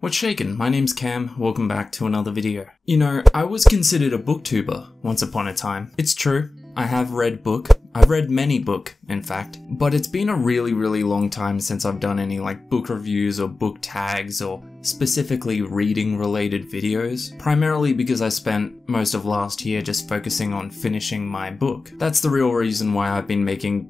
What's shaken? My name's Cam, welcome back to another video. You know, I was considered a booktuber once upon a time. It's true, I have read book. I've read many book, in fact, but it's been a really, really long time since I've done any like book reviews or book tags or specifically reading related videos, primarily because I spent most of last year just focusing on finishing my book. That's the real reason why I've been making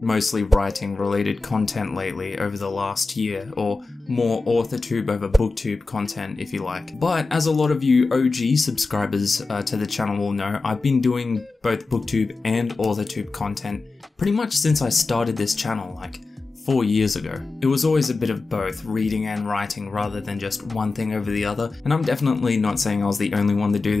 mostly writing related content lately over the last year, or more AuthorTube over BookTube content if you like. But as a lot of you OG subscribers uh, to the channel will know, I've been doing both BookTube and AuthorTube content pretty much since I started this channel, like four years ago. It was always a bit of both, reading and writing, rather than just one thing over the other, and I'm definitely not saying I was the only one to do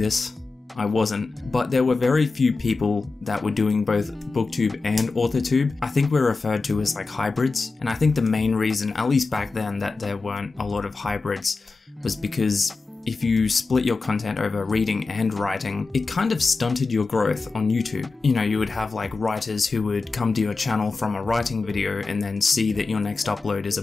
this. I wasn't, but there were very few people that were doing both booktube and authortube. I think we're referred to as like hybrids, and I think the main reason, at least back then, that there weren't a lot of hybrids was because if you split your content over reading and writing, it kind of stunted your growth on YouTube. You know, you would have like writers who would come to your channel from a writing video and then see that your next upload is a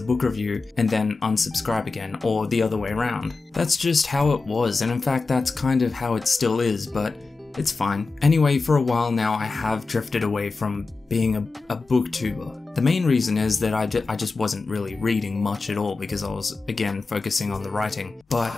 book review and then unsubscribe again, or the other way around. That's just how it was, and in fact, that's kind of how it still is, but it's fine. Anyway, for a while now, I have drifted away from being a, a booktuber. The main reason is that I, I just wasn't really reading much at all because I was, again, focusing on the writing. But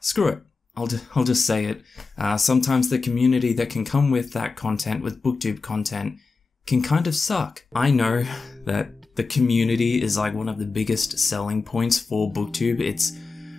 screw it. I'll, I'll just say it. Uh, sometimes the community that can come with that content, with booktube content, can kind of suck. I know that the community is like one of the biggest selling points for booktube. It's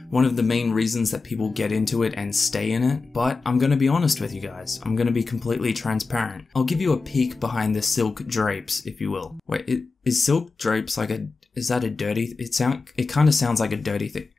one of the main reasons that people get into it and stay in it, but I'm gonna be honest with you guys. I'm gonna be completely transparent. I'll give you a peek behind the silk drapes, if you will. Wait, is silk drapes like a, is that a dirty, it sound, it kind of sounds like a dirty thing.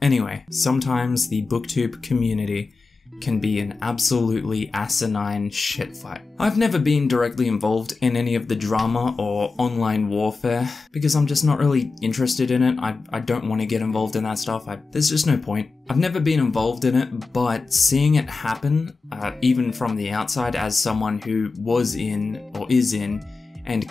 Anyway, sometimes the booktube community can be an absolutely asinine shitfight. I've never been directly involved in any of the drama or online warfare because I'm just not really interested in it. I, I don't want to get involved in that stuff. I, there's just no point. I've never been involved in it, but seeing it happen, uh, even from the outside as someone who was in or is in and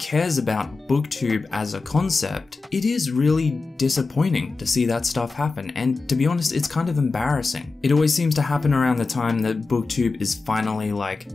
cares about booktube as a concept, it is really disappointing to see that stuff happen, and to be honest, it's kind of embarrassing. It always seems to happen around the time that booktube is finally like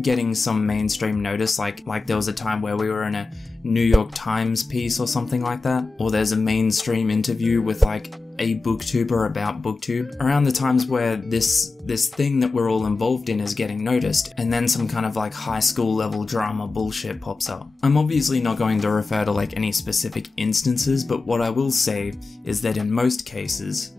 getting some mainstream notice like like there was a time where we were in a New York Times piece or something like that or there's a mainstream interview with like a booktuber about booktube around the times where this this thing that we're all involved in is getting noticed and then some kind of like high school level drama bullshit pops up. I'm obviously not going to refer to like any specific instances but what I will say is that in most cases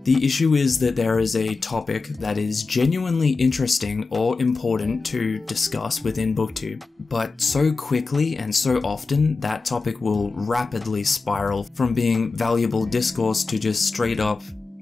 the issue is that there is a topic that is genuinely interesting or important to discuss within booktube but so quickly and so often that topic will rapidly spiral from being valuable discourse to just straight up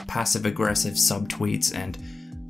passive aggressive subtweets and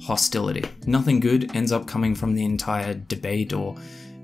hostility. Nothing good ends up coming from the entire debate or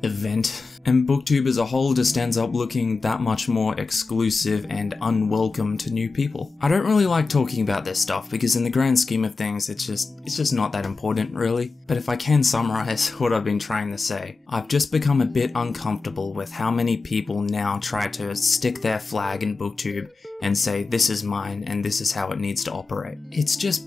event, and booktube as a whole just ends up looking that much more exclusive and unwelcome to new people. I don't really like talking about this stuff because in the grand scheme of things it's just it's just not that important really. But if I can summarize what I've been trying to say, I've just become a bit uncomfortable with how many people now try to stick their flag in booktube and say this is mine and this is how it needs to operate. It's just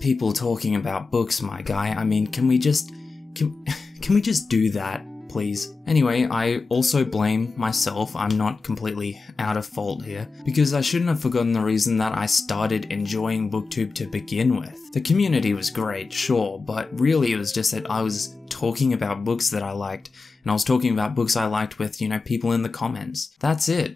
people talking about books, my guy. I mean, can we just can, can we just do that? Please. Anyway, I also blame myself, I'm not completely out of fault here, because I shouldn't have forgotten the reason that I started enjoying booktube to begin with. The community was great, sure, but really it was just that I was talking about books that I liked, and I was talking about books I liked with, you know, people in the comments. That's it.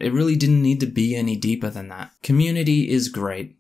It really didn't need to be any deeper than that. Community is great,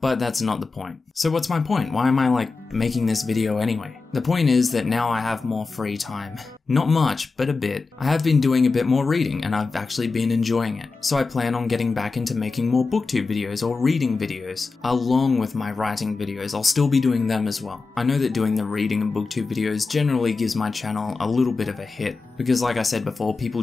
but that's not the point. So what's my point? Why am I like making this video anyway? The point is that now I have more free time. Not much, but a bit. I have been doing a bit more reading and I've actually been enjoying it. So I plan on getting back into making more booktube videos or reading videos. Along with my writing videos, I'll still be doing them as well. I know that doing the reading and booktube videos generally gives my channel a little bit of a hit. Because like I said before, people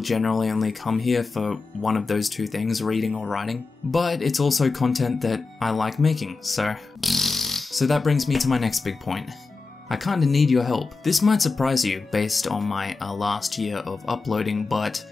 generally only come here for one of those two things, reading or writing. But it's also content that I like making, so... So that brings me to my next big point. I kinda need your help. This might surprise you based on my uh, last year of uploading, but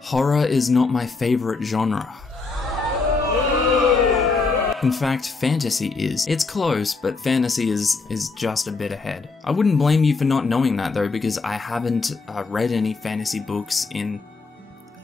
horror is not my favorite genre. In fact, fantasy is. It's close, but fantasy is is just a bit ahead. I wouldn't blame you for not knowing that though, because I haven't uh, read any fantasy books in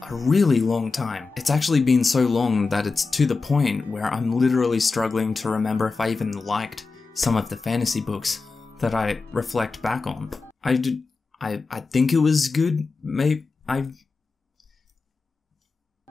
a really long time. It's actually been so long that it's to the point where I'm literally struggling to remember if I even liked some of the fantasy books that I reflect back on. I did, I I think it was good. Maybe I.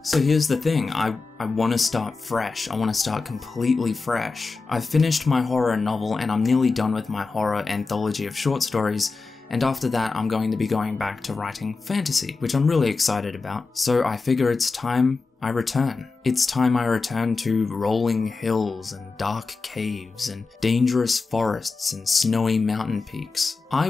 So here's the thing, I, I want to start fresh, I want to start completely fresh. I've finished my horror novel and I'm nearly done with my horror anthology of short stories, and after that I'm going to be going back to writing fantasy, which I'm really excited about. So I figure it's time I return. It's time I return to rolling hills and dark caves and dangerous forests and snowy mountain peaks. I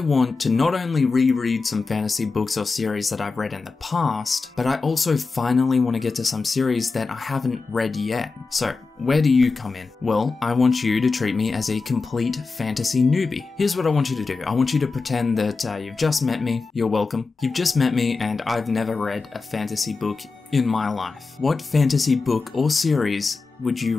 want to not only reread some fantasy books or series that I've read in the past, but I also finally want to get to some series that I haven't read yet. So, where do you come in? Well, I want you to treat me as a complete fantasy newbie. Here's what I want you to do. I want you to pretend that uh, you've just met me, you're welcome. You've just met me and I've never read a fantasy book in my life. What fantasy book or series would you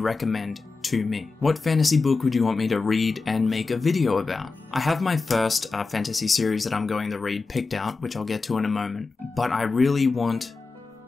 recommend to me? What fantasy book would you want me to read and make a video about? I have my first uh, fantasy series that I'm going to read picked out, which I'll get to in a moment, but I really want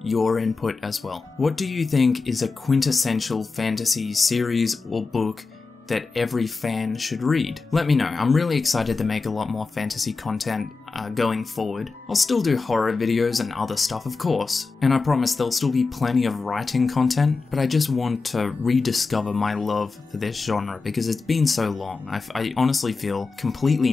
your input as well. What do you think is a quintessential fantasy series or book that every fan should read? Let me know. I'm really excited to make a lot more fantasy content uh, going forward. I'll still do horror videos and other stuff, of course, and I promise there'll still be plenty of writing content, but I just want to rediscover my love for this genre because it's been so long. I, I honestly feel completely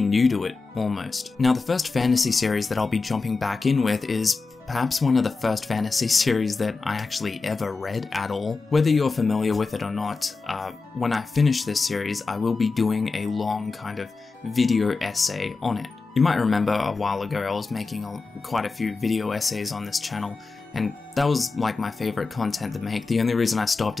new to it, almost. Now, the first fantasy series that I'll be jumping back in with is perhaps one of the first fantasy series that I actually ever read at all. Whether you're familiar with it or not, uh, when I finish this series, I will be doing a long kind of video essay on it. You might remember a while ago I was making a, quite a few video essays on this channel, and that was like my favorite content to make. The only reason I stopped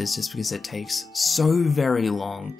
is just because it takes so very long.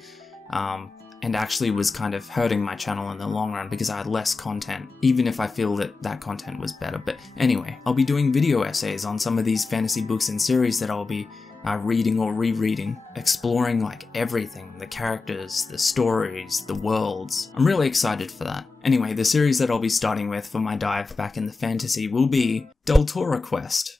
Um, and actually was kind of hurting my channel in the long run because I had less content, even if I feel that that content was better. But anyway, I'll be doing video essays on some of these fantasy books and series that I'll be uh, reading or rereading, exploring like everything the characters, the stories, the worlds. I'm really excited for that. Anyway, the series that I'll be starting with for my dive back in the fantasy will be Deltora Quest.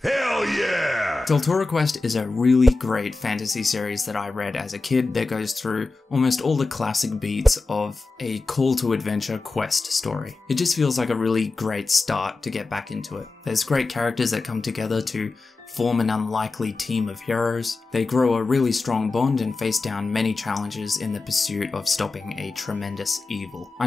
Hell yeah! Deltora Quest is a really great fantasy series that I read as a kid that goes through almost all the classic beats of a call to adventure quest story. It just feels like a really great start to get back into it. There's great characters that come together to form an unlikely team of heroes. They grow a really strong bond and face down many challenges in the pursuit of stopping a tremendous evil. I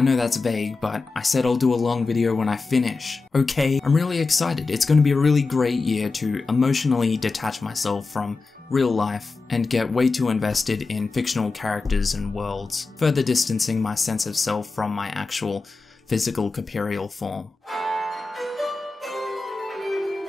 know that's vague, but I said I'll do a long video when I finish. Okay, I'm really excited. It's going to be a really great year to emotionally detach myself from real life and get way too invested in fictional characters and worlds, further distancing my sense of self from my actual physical corporeal form.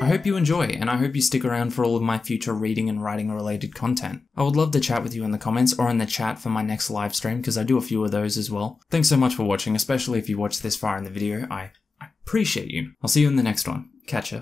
I hope you enjoy, and I hope you stick around for all of my future reading and writing related content. I would love to chat with you in the comments or in the chat for my next live stream, because I do a few of those as well. Thanks so much for watching, especially if you watched this far in the video. I, I appreciate you. I'll see you in the next one. Catch ya.